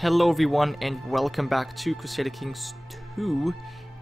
Hello everyone and welcome back to Crusader Kings 2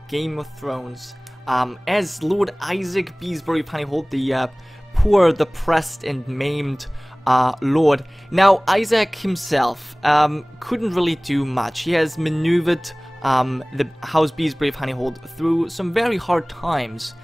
Game of Thrones. Um, as Lord Isaac Beesbury Honeyholt, the uh, poor, depressed and maimed uh, lord. Now Isaac himself um, couldn't really do much. He has maneuvered um, the House Beesbury of Honeyholt through some very hard times.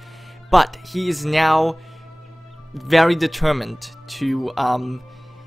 But he is now very determined to um,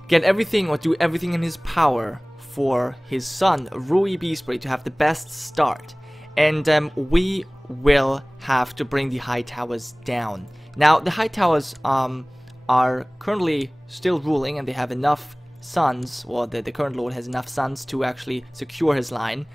get everything or do everything in his power for his son, Rui Beesbury, to have the best start. And um, we will have to bring the Hightowers down. Now, the Hightowers um, are currently still ruling and they have enough sons, or the, the current lord has enough sons to actually secure his line.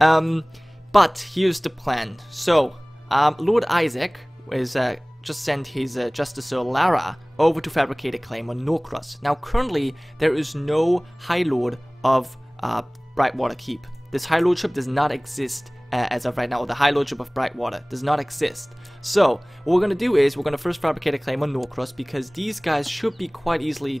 Um, but here's the plan. So, um, Lord Isaac is uh, just sent his uh, Justicer Lara over to fabricate a claim on Norcross. Now, currently, there is no High Lord of uh, Brightwater Keep. This High Lordship does not exist uh, as of right now, or the High Lordship of Brightwater does not exist. So, what we're going to do is, we're going to first fabricate a claim on Norcross, because these guys should be quite easily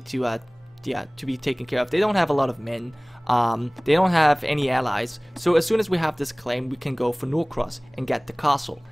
to, uh, yeah, to be taken care of. They don't have a lot of men, um, they don't have any allies, so as soon as we have this claim, we can go for Norcross and get the castle.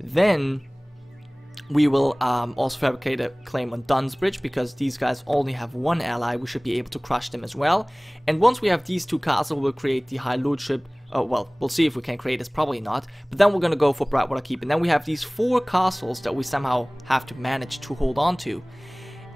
Then, we will um, also fabricate a claim on Dunsbridge because these guys only have one ally. We should be able to crush them as well. And once we have these two castles, we'll create the High Lordship. Oh, well, we'll see if we can create this. Probably not. But then we're going to go for Brightwater Keep. And then we have these four castles that we somehow have to manage to hold on to.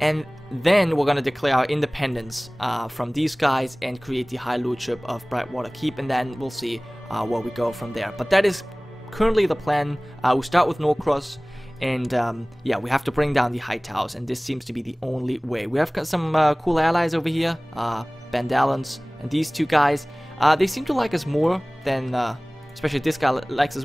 And then we're going to declare our independence uh, from these guys and create the High Lordship of Brightwater Keep. And then we'll see uh, where we go from there. But that is currently the plan. Uh, we start with Norcross. And um, yeah, we have to bring down the Hightowers, and this seems to be the only way. We have got some uh, cool allies over here, uh, Bandallons, and these two guys. Uh, they seem to like us more than, uh, especially this guy likes us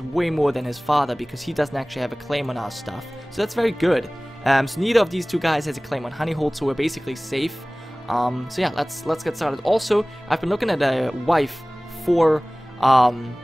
way more than his father because he doesn't actually have a claim on our stuff. So that's very good. Um, so neither of these two guys has a claim on Honeyholt, so we're basically safe. Um, so yeah, let's let's get started. Also, I've been looking at a wife for um,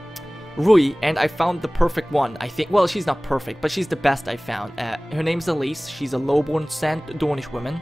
Rui, and I found the perfect one. I think, well, she's not perfect, but she's the best I found. Uh, her name's Elise. She's a lowborn Sand Dornish woman,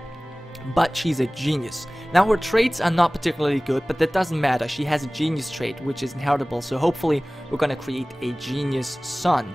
but she's a genius. Now, her traits are not particularly good, but that doesn't matter. She has a genius trait, which is inheritable, so hopefully we're gonna create a genius son.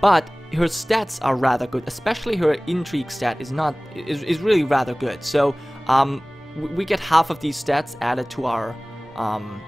But her stats are rather good, especially her intrigue stat is not is, is really rather good. So um, we get half of these stats added to our um,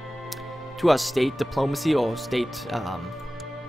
to our state diplomacy or state um,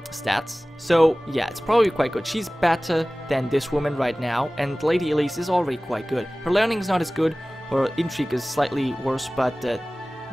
stats. So yeah, it's probably quite good. She's better than this woman right now, and Lady Elise is already quite good. Her learning is not as good, her intrigue is slightly worse, but uh,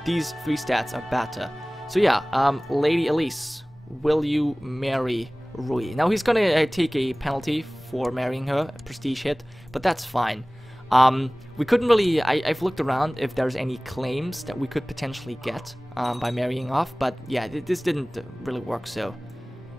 these three stats are better. So yeah, um, Lady Elise, will you marry Rui? Now he's gonna uh, take a penalty for marrying her, prestige hit, but that's fine. Um, we couldn't really, I, have looked around if there's any claims that we could potentially get um, by marrying off, but yeah, this didn't really work, so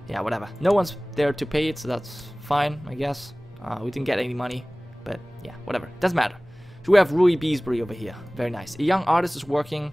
yeah, whatever. No one's there to pay it, so that's fine, I guess. Uh, we didn't get any money, but yeah, whatever. Doesn't matter. So we have Rui Beesbury over here. Very nice. A young artist is working.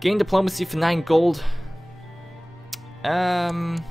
Gain diplomacy for 9 gold. Um...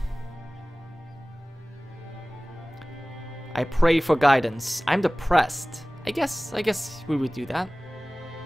I pray for guidance. I'm depressed. I guess, I guess we would do that.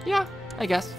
Yeah, I guess.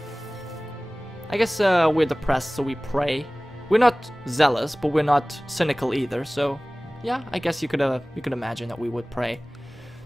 I guess uh, we're depressed, so we pray. We're not zealous, but we're not cynical either, so yeah, I guess you could uh, you could imagine that we would pray.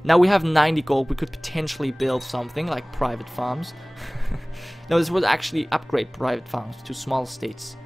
Now we have 90 gold, we could potentially build something like private farms. no, this would actually upgrade private farms to small states.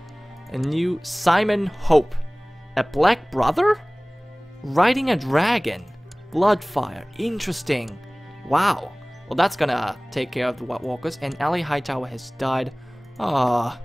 A new Simon Hope. A black brother? Riding a dragon. Bloodfire. Interesting. Wow. Well, that's gonna take care of the White Walkers. And Ali Hightower has died. Ah,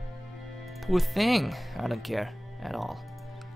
poor thing. I don't care at all.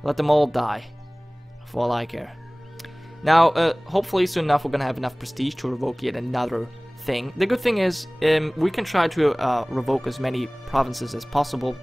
Let them all die. For all I care. Now, uh, hopefully soon enough we're gonna have enough prestige to revoke yet another thing. The good thing is, um, we can try to uh, revoke as many provinces as possible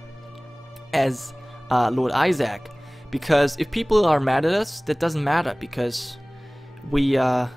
as uh, Lord Isaac. Because if people are mad at us, that doesn't matter because we, uh,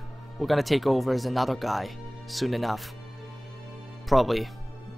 we're gonna take over as another guy soon enough. Probably,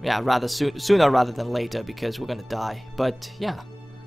yeah, rather soon, sooner rather than later because we're gonna die. But yeah,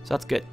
so that's good.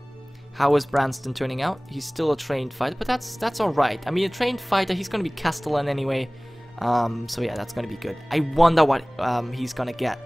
How is Branston turning out? He's still a trained fighter, but that's that's all right. I mean, a trained fighter, he's gonna be Castellan anyway. Um, so yeah, that's gonna be good. I wonder what um, he's gonna get.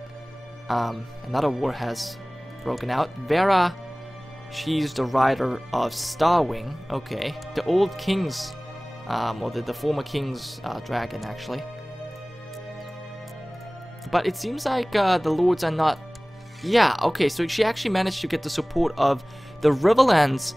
Um, another war has broken out. Vera, she's the rider of Starwing. Okay. The old king's, um, or the, the former king's uh, dragon, actually. But it seems like uh, the lords are not... Yeah, okay, so she actually managed to get the support of the Riverlands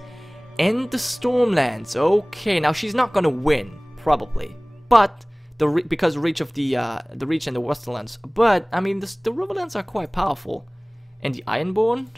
and the Stormlands. Okay, now she's not gonna win, probably. But the because reach of the uh, the reach and the Westerlands. But I mean, the, the Riverlands are quite powerful, and the Ironborn.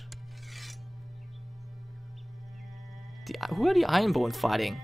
The, who are the Ironborn fighting?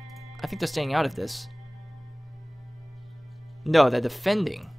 I think they're staying out of this. No, they're defending.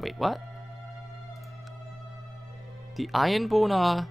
Wait, what? The Ironborn are...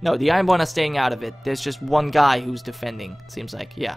No, the Ironborn are staying out of it. There's just one guy who's defending, seems like. Yeah.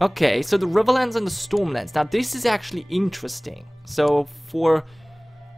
Okay, so the Riverlands and the Stormlands. Now, this is actually interesting. So, for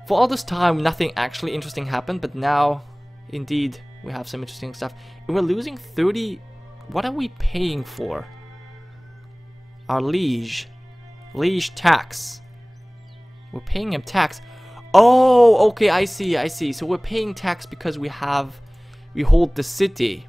for all this time, nothing actually interesting happened, but now, indeed, we have some interesting stuff. And we're losing 30... What are we paying for? Our liege. Liege tax. We're paying him tax. Oh, okay, I see, I see. So we're paying tax because we have... We hold the city.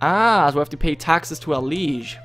Ah, so we have to pay taxes to our liege.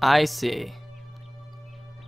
I see.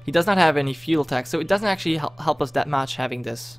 He does not have any feudal tax, so it doesn't actually help us that much having this.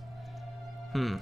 Hmm.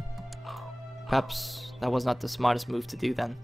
Perhaps that was not the smartest move to do then.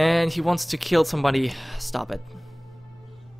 And he wants to kill somebody. Stop it.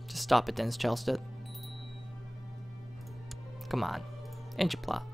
Just stop it, Dennis Chelsted. Come on. End your plot.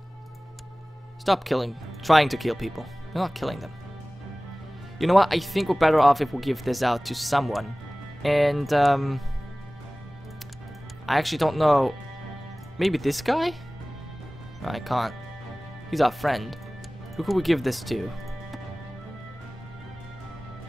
Stop killing, trying to kill people. You're not killing them. You know what? I think we're better off if we give this out to someone. And, um... I actually don't know. Maybe this guy? No, I can't. He's our friend. Who could we give this to?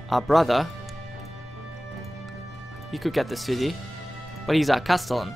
Our brother. He could get the city. But he's our Castellan.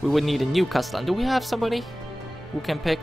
We would need a new Castellan. Do we have somebody who can pick?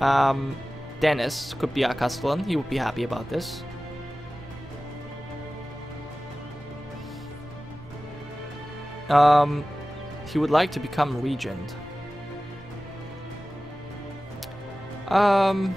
Um, Dennis could be our Castellan. He would be happy about this. Um, he would like to become regent. Um,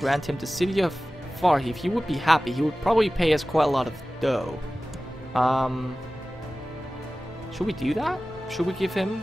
grant him the city of Farheath. He would be happy. He would probably pay us quite a lot of dough. Um, should we do that? Should we give him?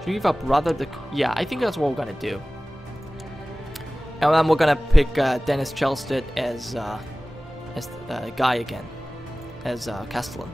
Should we give our brother the? Yeah, I think that's what we're gonna do. And then we're gonna pick uh, Dennis Chelsted as uh, as uh, guy again as uh, Castellan.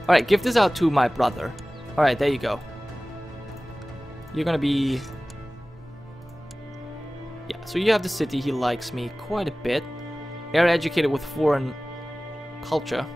Alright, give this out to my brother. Alright, there you go. You're gonna be... So you have the city, he likes me quite a bit. Heir educated with foreign culture.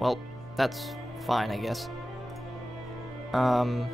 Well, that's fine, I guess. Um,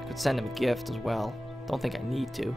I could send him a gift as well. Don't think I need to.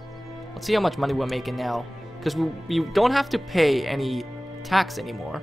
Let's see how much money we're making now. Because we, we don't have to pay any tax anymore.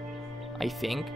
I think.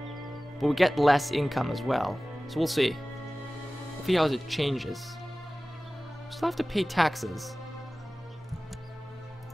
But we get less income as well. So we'll see. We'll see how it changes. Still have to pay taxes.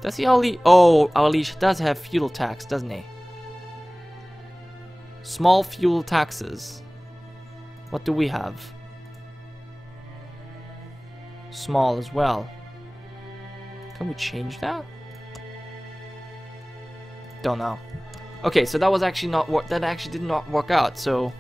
Does he only... Oh, our liege does have feudal tax, doesn't he? Small feudal taxes. What do we have? Small as well. Can we change that? Don't know. Okay, so that was actually not work. That actually did not work out. So,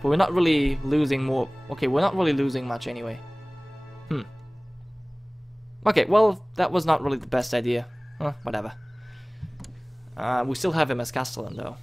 but we're not really losing more. Okay, we're not really losing much anyway. Hmm. Okay, well, that was not really the best idea. Huh, whatever. Uh, we still have him as Castellan, though.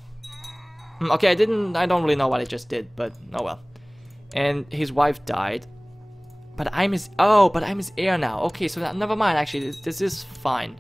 Hmm, okay, I didn't. I don't really know what I just did, but oh well. And his wife died. But I'm his. Oh, but I'm his heir now. Okay, so that, never mind. Actually, this, this is fine.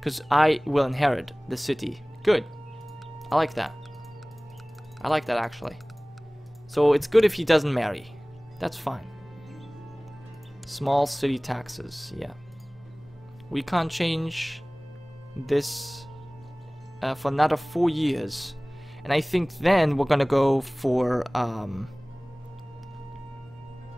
Because I will inherit the city. Good. I like that. I like that actually. So it's good if he doesn't marry. That's fine. Small city taxes, yeah. We can't change this uh, for another four years. And I think then we're gonna go for, um,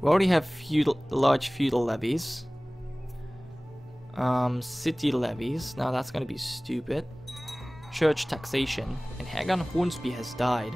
we already have feudal, large feudal levies. Um, city levies. Now that's gonna be stupid. Church taxation. And Hagon Hornsby has died.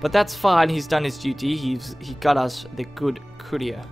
But that's fine, he's done his duty. He's He got us the good courier.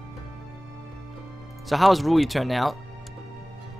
So how's Rui turned out?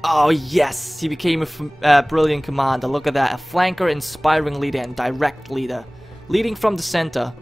Oh yes, he became a uh, brilliant commander. Look at that, a flanker, inspiring leader, and direct leader. Leading from the center.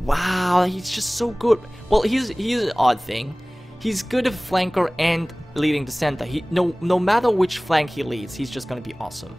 Wow, he's just so good. Well, he's he's an odd thing. He's good at flanker and leading the center. He no no matter which flank he leads, he's just gonna be awesome.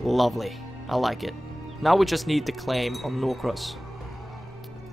Lovely. I like it. Now we just need the claim on Norcross.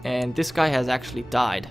And this guy has actually died.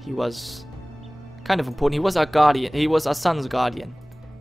He was kind of important. He was our guardian. He was our son's guardian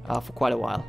uh, for quite a while.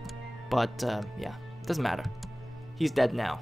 But uh, yeah, doesn't matter. He's dead now.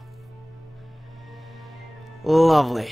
Lovely.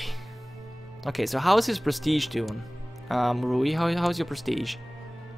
Okay, so how is his prestige doing? Um, Rui, how, how's your prestige?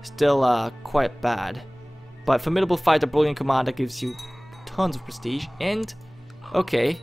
Still uh, quite bad. But Formidable Fighter, Brilliant Commander gives you tons of prestige. And, okay.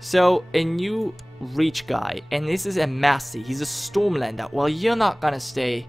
So, a new Reach guy. And this is a Massey. He's a Stormlander. Well, you're not gonna stay.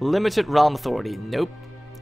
Limited Realm Authority. Nope.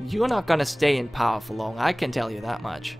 You're not gonna stay in power for long. I can tell you that much.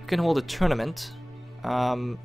You can hold a tournament. Um,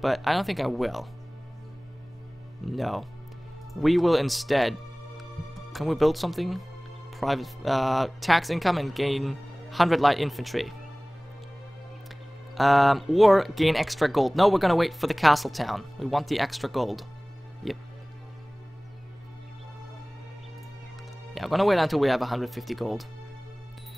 but I don't think I will. No. We will instead... Can we build something? Private... Uh, tax income and gain 100 light infantry. Um, or gain extra gold. No, we're gonna wait for the castle town. We want the extra gold. Yep. Yeah, I'm gonna wait until we have 150 gold.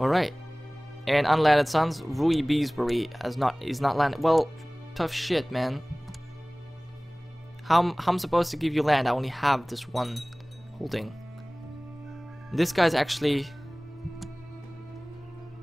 Alright. And unlanded sons, Rui Beesbury has not is not landed. Well, tough shit, man. How, how I'm supposed to give you land? I only have this one holding. This guy's actually...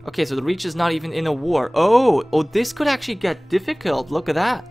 Okay, so the Reach is not even in a war. Oh, oh, this could actually get difficult. Look at that.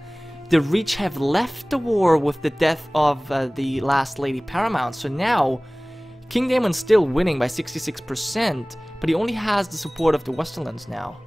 The Reach have left the war with the death of uh, the last Lady Paramount. So now, King Daemon's still winning by 66%, but he only has the support of the Westerlands now.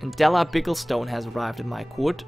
And Della Bigglestone has arrived in my court.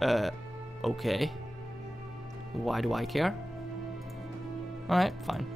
Uh, okay. Why do I care? Alright, fine.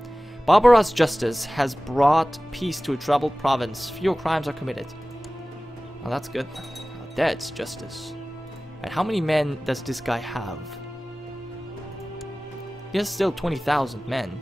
Barbara's justice has brought peace to a troubled province. Fewer crimes are committed. Well, that's good. that's justice. Right, how many men does this guy have? He has still 20,000 men.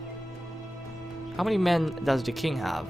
How many men does the king have?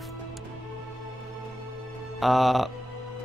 Uh,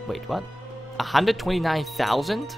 wait, what? 129,000?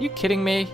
You kidding me?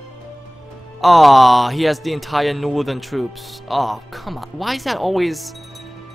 Ah, oh, he has the entire northern troops. Oh, come on. Why is that always...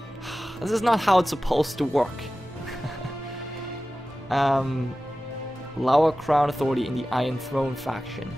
this is not how it's supposed to work. um, Lower Crown Authority in the Iron Throne faction.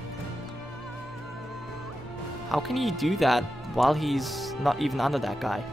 How can he do that while he's not even under that guy?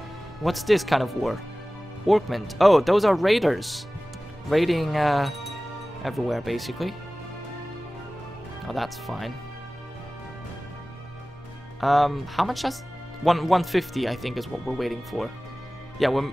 What's this kind of war? Workmen. Oh, those are raiders. Raiding, uh everywhere, basically. Oh, that's fine. Um, how much does... One, 150, I think, is what we're waiting for. Yeah, we're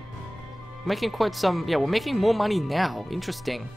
making quite some... Yeah, we're making more money now. Interesting.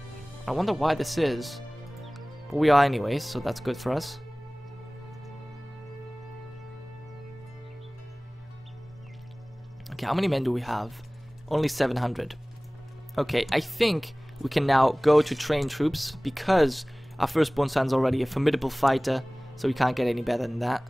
I wonder why this is. But we are anyways, so that's good for us. Okay, how many men do we have? Only 700. Okay, I think we can now go to train troops because our firstborn son's already a formidable fighter, so we can't get any better than that.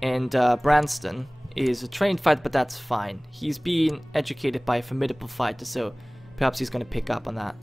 And uh, Branston is a trained fighter, but that's fine. He's being educated by a formidable fighter, so perhaps he's going to pick up on that.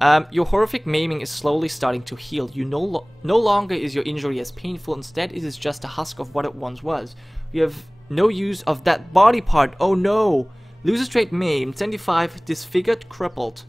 Um, your horrific maiming is slowly starting to heal. You no, lo no longer is your injury as painful. Instead, it is just a husk of what it once was. You have no use of that body part. Oh no! Loses trait maim, 75, disfigured, crippled.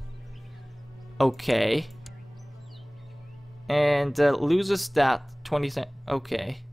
Okay. And uh, loses that 20 cent. Okay.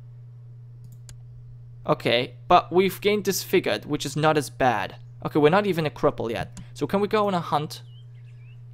Okay, but we've gained disfigured, which is not as bad. Okay, we're not even a cripple yet. So can we go on a hunt?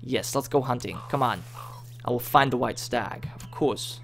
Yes, let's go hunting. Come on. I will find the white stag, of course.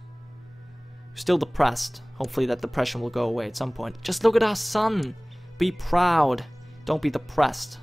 Still depressed. Hopefully that depression will go away at some point. Just look at our son. Be proud. Don't be depressed.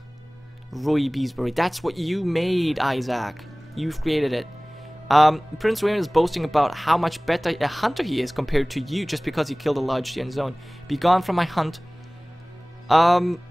Rui Beesbury. That's what you made, Isaac. You've created it. Um, Prince William is boasting about how much better a hunter he is compared to you just because he killed a large deer zone. Be gone from my hunt. Um,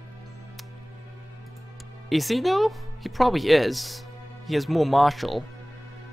is he though? He probably is. He is more martial.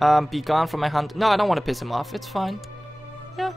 Um, be gone from my hunt. No, I don't want to piss him off. It's fine. yeah.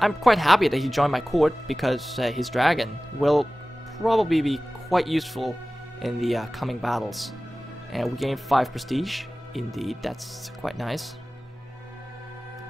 I'm quite happy that he joined my court because uh, his dragon will probably be quite useful in the uh, coming battles. And we gain 5 prestige. Indeed, that's quite nice.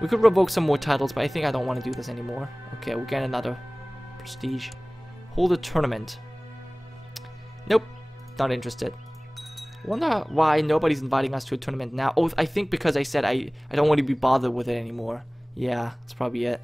We could revoke some more titles, but I think I don't want to do this anymore. Okay, we'll get another prestige. Hold a tournament. Nope, not interested. Wonder why nobody's inviting us to a tournament now. Oh, I think because I said I, I don't want to be bothered with it anymore. Yeah, that's probably it.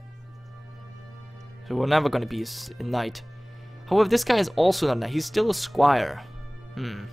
So we're never going to be a knight. However, this guy is also not a knight. He's still a squire. Hmm.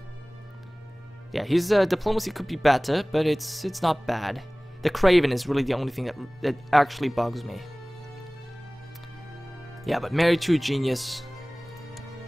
Yeah, his uh, diplomacy could be better, but it's it's not bad. The Craven is really the only thing that, that actually bugs me. Yeah, but married to a genius.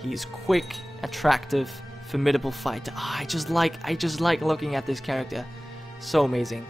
He's quick, attractive, formidable fighter. Oh, I just like I just like looking at this character. So amazing.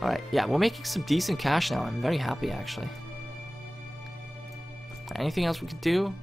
Alright, yeah, we're making some decent cash now. I'm very happy actually. Anything else we can do?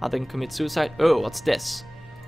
Other than commit suicide? Oh, what's this?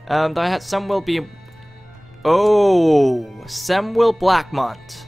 Um, I had Samuel be... Oh, Samuel Blackmont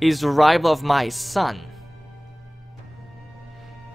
is the rival of my son.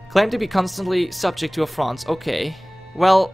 Claim to be constantly subject to affronts. Okay. Well,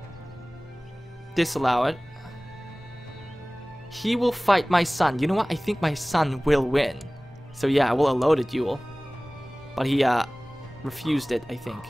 disallow it. He will fight my son. You know what? I think my son will win. So yeah, I will allow the duel. But he uh, refused it, I think.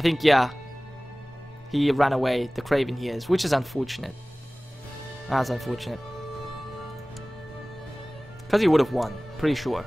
I think, yeah. He ran away, the Craven he is, which is unfortunate. That's unfortunate. Because he would have won, pretty sure.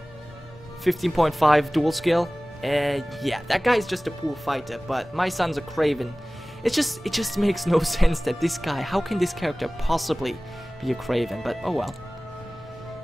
15.5 duel skill. Uh, yeah, that guy is just a poor fighter, but my son's a Craven. It just, it just makes no sense that this guy, how can this character possibly be a Craven? But oh well.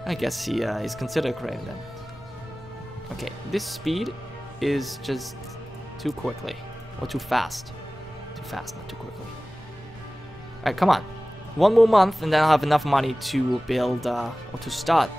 I guess he uh, is considered a Craven then. Okay, this speed is just too quickly. Or too fast. Too fast, not too quickly. Alright, come on. One more month and then I'll have enough money to build, uh, or to start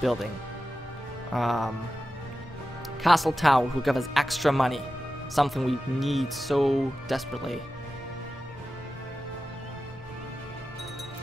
building. Um, Castle Tower will give us extra money. Something we need so desperately.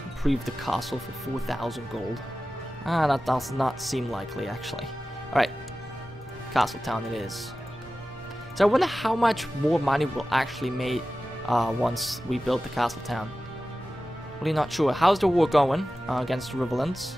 Improve the castle for 4,000 gold. Ah, that does not seem likely, actually. Alright. Castle Town it is. So I wonder how much more money we'll actually make uh, once we build the castle town. Really not sure. How's the war going uh, against the?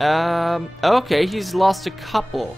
Um, okay, he's lost a couple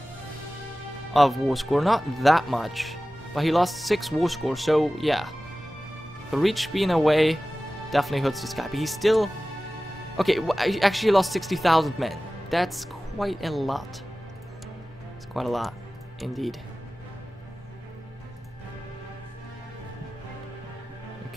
of war score. Not that much, but he lost six war score, so yeah. The reach being away definitely hurts this guy, but he's still... Okay, I actually lost 60,000 men. That's quite a lot. It's quite a lot, indeed.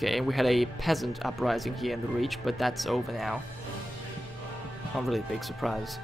Okay, we had a peasant uprising here in the Reach, but that's over now. Not really a big surprise.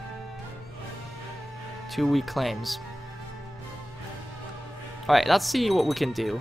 Two weak claims. Alright, let's see what we can do.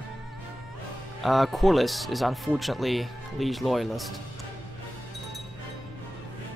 Uh, Corliss is unfortunately Liege Loyalist.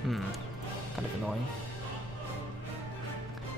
Hmm. Kind of annoying.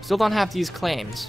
Still don't have these claims.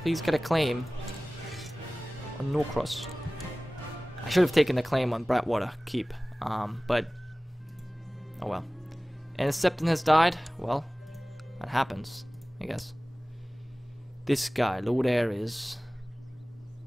Please get a claim on Norcross. Should have taken the claim on Brightwater Keep, um, but oh well. And Septon has died. Well, that happens, I guess. This guy, Lord Ares.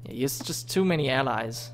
Yeah, he has just too many allies.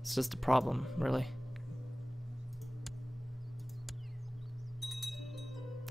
It's just a problem, really.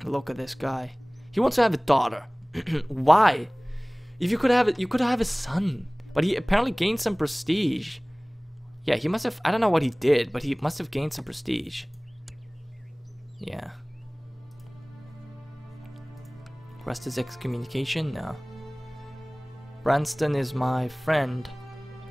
Look at this guy. He wants to have a daughter. Why? If you could have it, you could have a son. But he apparently gained some prestige. Yeah, he must have... I don't know what he did, but he must have gained some prestige. Yeah. Rest is excommunication? No. Branston is my friend.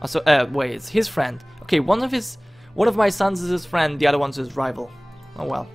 Also, uh, wait, it's his friend. Okay, one of his... One of my sons is his friend, the other one's his rival. Oh well.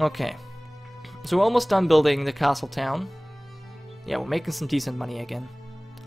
Okay. So we're almost done building the castle town. Yeah, we're making some decent money again.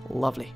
Lovely.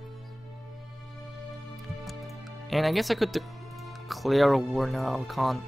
And I guess I could declare a war now. Can't.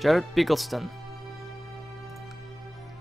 Jared Biggleston.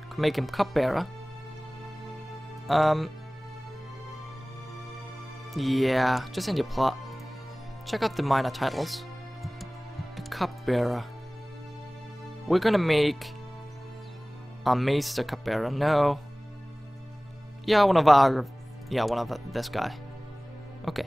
Could make him cupbearer. Um. Yeah, just in your plot. Check out the minor titles. The cupbearer. We're gonna make A Maester cupbearer, no. Yeah, one of our... Yeah, one of this guy. Okay.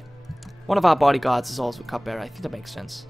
One of our bodyguards is also cupbearer. I think that makes sense.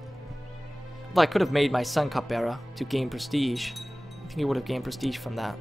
Well, I could have made my son cupbearer to gain prestige. I think he would have gained prestige from that.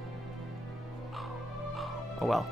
Oh well.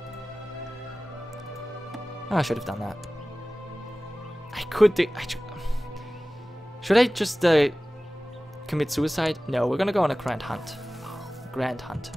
I should have done that. I could do... I, should I just uh, commit suicide? No, we're gonna go on a grand hunt. Grand hunt.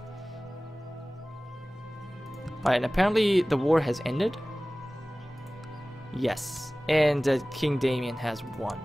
Alright, apparently the war has ended. Yes, and uh, King Daemon has won.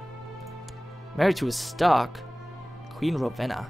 Married to a stock, Queen Ravenna.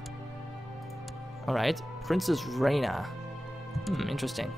Alright, Princess Rhaena. Hmm, interesting.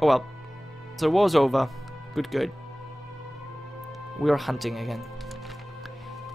Oh well. So war's over. Good, good. We are hunting again.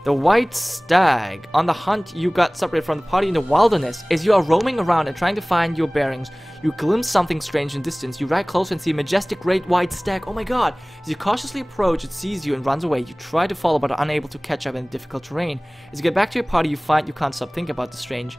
The White Stag. On the hunt, you got separated from the party in the wilderness. As you are roaming around and trying to find your bearings, you glimpse something strange in distance. You ride close and see a majestic great white stag. Oh my god! As you cautiously approach, it sees you and runs away. You try to follow but are unable to catch up in the difficult terrain. As you get back to your party, you find you can't stop thinking about the strange.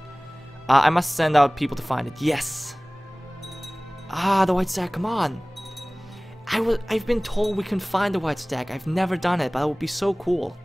Uh, I must send out people to find it. Yes! Ah, the white stag, come on! I was, I've been told we can find the white stag. I've never done it, but it would be so cool.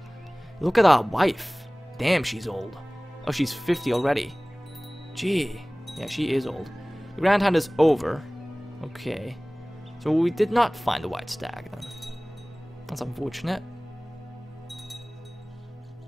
Look at our wife. Damn, she's old. Oh, she's 50 already. Gee. Yeah, she is old. The Grand Hunt is over. Okay. So we did not find the white stag then. That's unfortunate.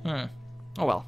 Hmm. Oh well.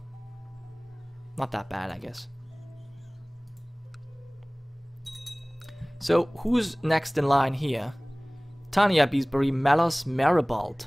Not that bad, I guess. So, who's next in line here? Tanya Beesbury, Melos Maribald.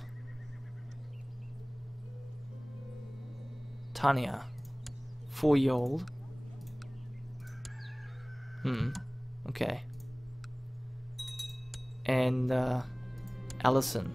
Tanya. Four-year-old. Hmm. Okay. And, uh, Allison.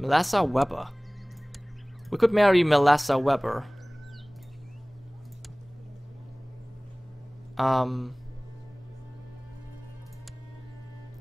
Melissa Webber. We could marry Melissa Webber. Um...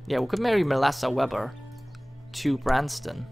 Yeah, we could marry Melissa Webber to Branston.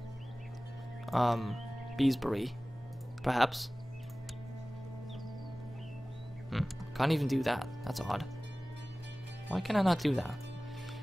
Um, Beesbury, perhaps. Can't even do that. That's odd. Why can I not do that?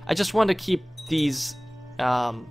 I just want to keep these um,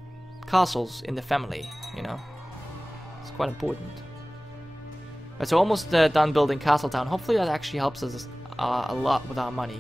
castles in the family, you know? It's quite important. Right, so almost uh, done building Castletown. Hopefully that actually helps us uh, a lot with our money.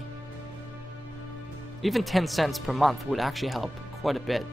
Even 10 cents per month would actually help quite a bit.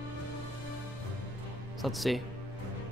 So let's see.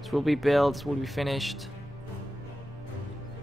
This will be built, this will be finished.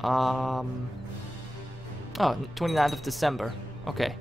Um, oh, 29th of December. Okay.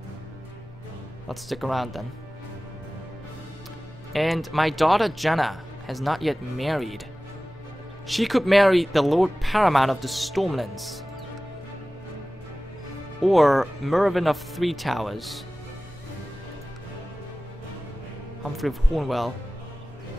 Let's stick around then. And my daughter Jenna has not yet married. She could marry the Lord Paramount of the Stormlands. Or Mervyn of Three Towers. Humphrey of Hornwell.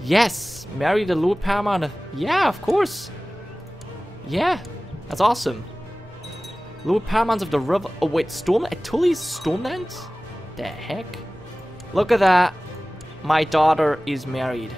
Yes! Marry the Lord Paramount. Of, yeah, of course. Yeah, that's awesome. Lord Paramount of the River. Oh, wait, Storm. Tully's Stormlands? The heck? Look at that. My daughter is married.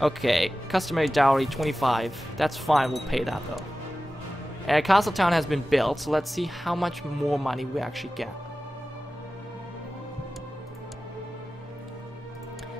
Okay, customary dowry 25. That's fine, we'll pay that though. Uh, Castletown has been built, so let's see how much more money we actually get.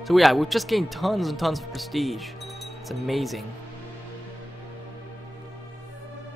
So yeah, we've just gained tons and tons of prestige. It's amazing.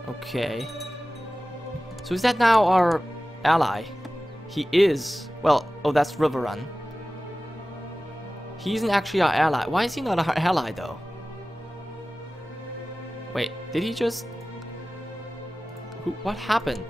Okay. So is that now our ally? He is. Well, oh, that's Riverrun. He isn't actually our ally. Why is he not our ally, though? Wait, did he just... Who, what happened?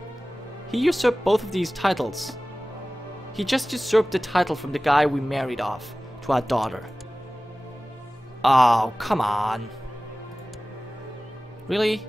He usurped both of these titles. He just usurped the title from the guy we married off to our daughter. Oh, come on. Really?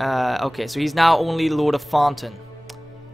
Uh, okay, so he's now only Lord of Fountain.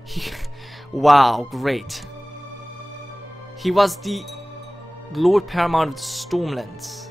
He, wow, great. He was the Lord Paramount of the Stormlands.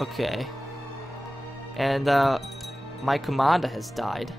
Okay. And uh, my commander has died.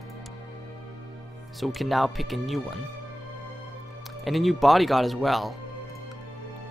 So we can now pick a new one. And a new bodyguard as well.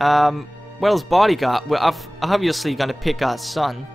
Um, well, as bodyguard, we're obviously gonna pick our son.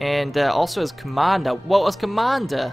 And uh, also as commander. Well, as commander,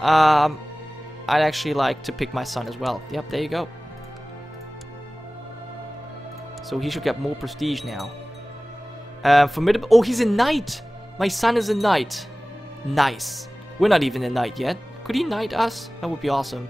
Um, I'd actually like to pick my son as well. Yep, there you go. So he should get more prestige now. Uh, formidable. Oh, he's a knight. My son is a knight. Nice. We're not even a knight yet. Could he knight us? That would be awesome.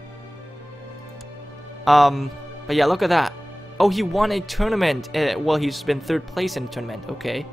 Um, but yeah, look at that. Oh, he won a tournament. Uh, well, he's been third place in the tournament. Okay.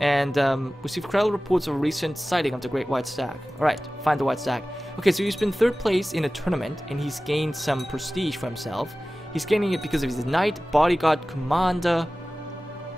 And um, received credible reports of a recent sighting of the Great White Stag. Alright, find the White Stag. Okay, so he's been third place in a tournament, and he's gained some prestige for himself. He's gaining it because of his knight, bodyguard, commander.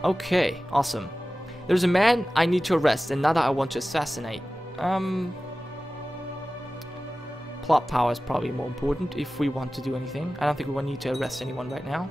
Okay, awesome. There's a man I need to arrest, and another I want to assassinate. Um, plot power is probably more important if we want to do anything. I don't think we need to arrest anyone right now.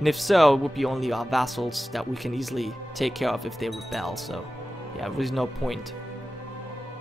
And if so, it would be only our vassals that we can easily take care of if they rebel, so yeah, there's no point.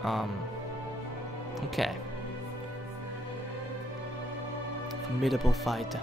Um, okay. Formidable fighter.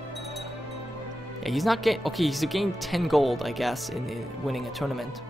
Yeah, he's not getting... Okay, he's getting 10 gold, I guess, in, in winning a tournament.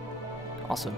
Awesome.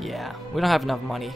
Yeah, we don't have enough money.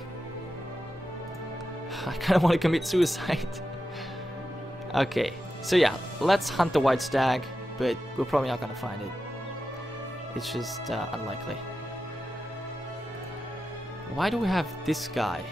I kind of want to commit suicide. okay, so yeah, let's hunt the white stag, but we're probably not going to find it. It's just uh, unlikely. Why do we have this guy?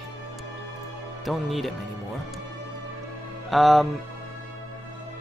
Don't need him anymore. Um,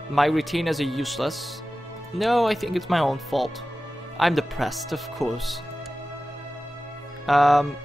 my retainers are useless. No, I think it's my own fault. I'm depressed, of course. Um,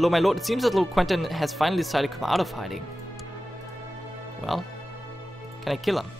Lord, my lord, it seems that Lord Quentin has finally decided to come out of hiding. Well, can I kill him?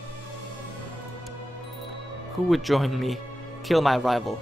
Who would join me? Kill my rival.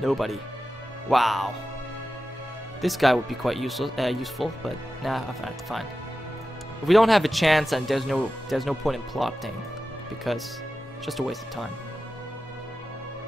Nobody. Wow. This guy would be quite useful, uh, useful, but nah, fine. If we don't have a chance, then there's no there's no point in plotting, because it's just a waste of time.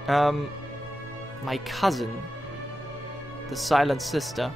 Um, my cousin, the Silent Sister,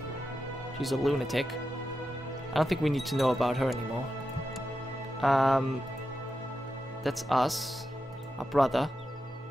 she's a lunatic. I don't think we need to know about her anymore. Um, that's us, our brother,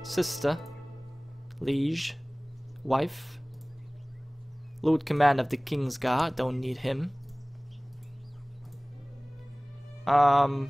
sister, liege, wife, Lord Command of the King's Guard, don't need him. Um,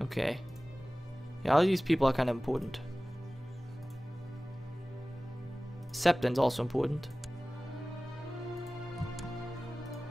okay. Yeah, all these people are kind of important. Septon's also important.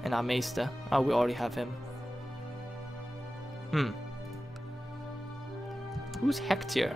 And our Maester. Oh, we already have him. Hmm. Who's Hector?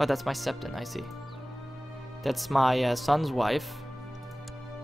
Oh, that's my Septon, I see. That's my uh, son's wife.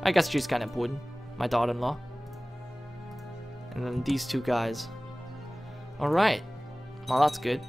I guess she's kind of important. My daughter-in-law. And then these two guys. Alright. Well, that's good.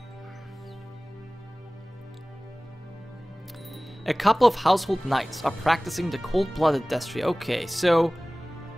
A couple of household knights are practicing the cold-blooded destry. Okay, so...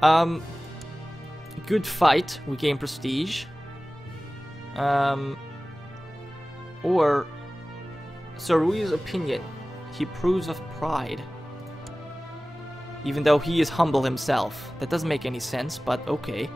Um... Good fight. We gain prestige. Um... Or... Sir Rui's opinion. He proves of pride. Even though he is humble himself. That doesn't make any sense, but okay.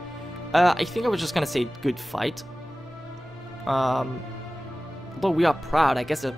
Uh, I think I was just gonna say good fight. Um, although we are proud, I guess. Uh,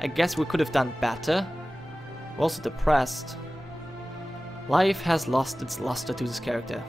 I guess we could have done better. Also depressed. Life has lost its luster to this character.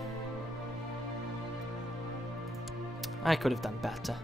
I could have done better.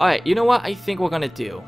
Alright, you know what I think we're gonna do?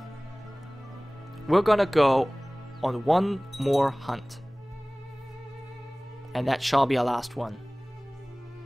We're gonna go on one more hunt. And that shall be our last one.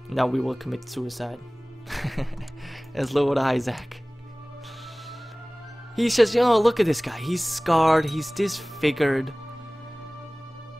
Now we will commit suicide. As Lord Isaac. He says, you know, look at this guy. He's scarred. He's disfigured.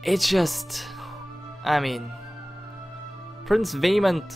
It's just... I mean... Prince Vaemond...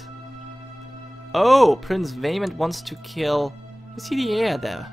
Oh, Prince Vaemond wants to kill... Is he the heir there?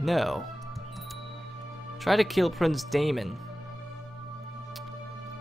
No. Try to kill Prince Daemon.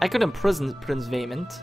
I could imprison Prince Vaemond.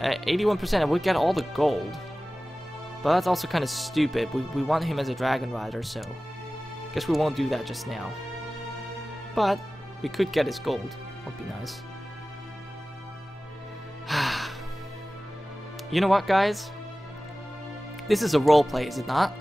81% I would get all the gold. But that's also kind of stupid. We, we want him as a dragon rider, so... Guess we won't do that just now. But, we could get his gold. Would be nice. you know what, guys? This is a role play, is it not?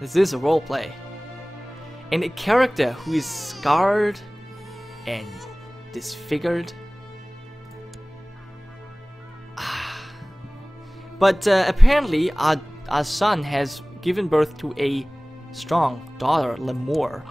This is a role play. and a character who is scarred and disfigured. but uh, apparently, our, our son has given birth to a strong daughter, Lemore.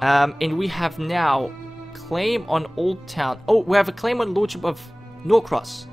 Um, and we have now claim on Oldtown. Oh, we have a claim on Lordship of Norcross.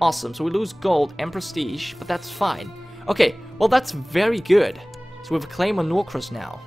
Awesome. So we lose gold and prestige, but that's fine. Okay, well that's very good. So we have a claim on Norcross now.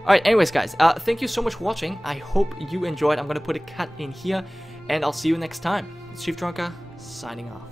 Alright, anyways guys, uh, thank you so much for watching. I hope you enjoyed. I'm going to put a cut in here, and I'll see you next time. It's Chief Gironca, signing off.